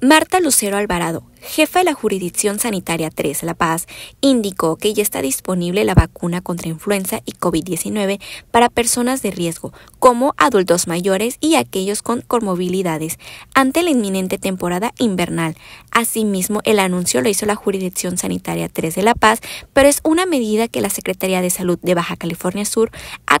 Marta Lucero Alvarado, jefa de la Jurisdicción Sanitaria 3 La Paz, indicó que ya está disponible la vacuna contra influenza y COVID-19 para personas de riesgo, como adultos mayores y aquellos con comorbilidades, ante la inminente temporada invernal. Asimismo, el anuncio lo hizo la Jurisdicción Sanitaria 3 de La Paz, pero es una medida que la Secretaría de Salud de Baja California Sur ha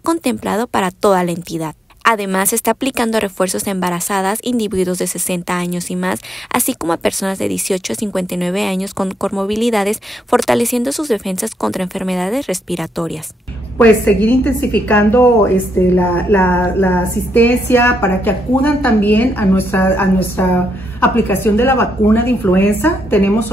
contemplado para toda la entidad. Además, está aplicando refuerzos a embarazadas, individuos de 60 años y más, así como a personas de 18 a 59 años con comorbilidades, fortaleciendo sus defensas contra enfermedades respiratorias pues seguir intensificando este, la, la, asistencia para que acudan también a nuestra, a nuestra aplicación de la vacuna de influenza. Tenemos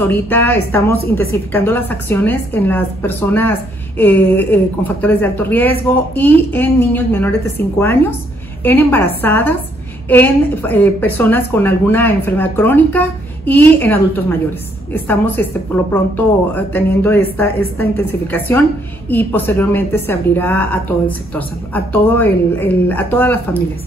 ahorita, estamos intensificando las acciones en las personas eh, eh, con factores de alto riesgo y en niños menores de 5 años en embarazadas, en eh, personas con alguna enfermedad crónica y en adultos mayores. Estamos este, por lo pronto eh, teniendo esta, esta intensificación y posteriormente se abrirá a todo el sector, a, todo el, a todas las familias.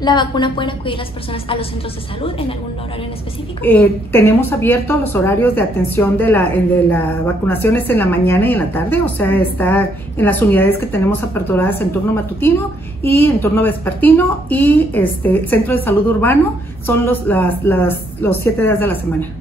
¿La vacuna pueden acudir las personas a los centros de salud en algún horario en específico? Eh, tenemos abiertos los horarios de atención de la, de la vacunación es en la mañana y en la tarde, o sea, está en las unidades que tenemos aperturadas en turno matutino y en turno vespertino y este centro de salud urbano son los, las, las, los siete días de la semana.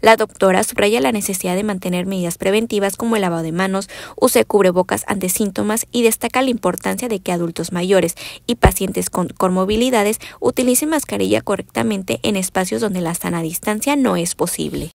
La doctora subraya la necesidad de mantener medidas preventivas como el lavado de manos, uso de cubrebocas ante síntomas y destaca la importancia de que adultos mayores y pacientes con comorbilidades utilicen mascarilla correctamente en espacios donde la sana distancia no es posible.